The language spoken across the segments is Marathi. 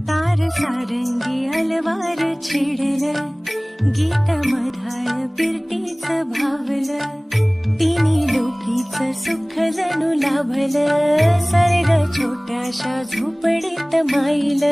तार सारंगी अलवार छिडल गीत मधाळ पिरतीच भावलं तिने लोकीच सुख जणू लाभलं सर्ग छोट्याशा झोपडीत माईल.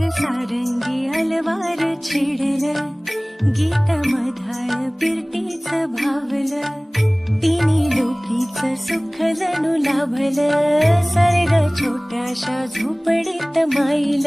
तार सारंगी अलवार छिडल. गीत मधाळ पिरतीच भावलं. तिनी लोकीच सुख जणू लाभलं. सर्ग छोट्याशा झोपडीत माईल.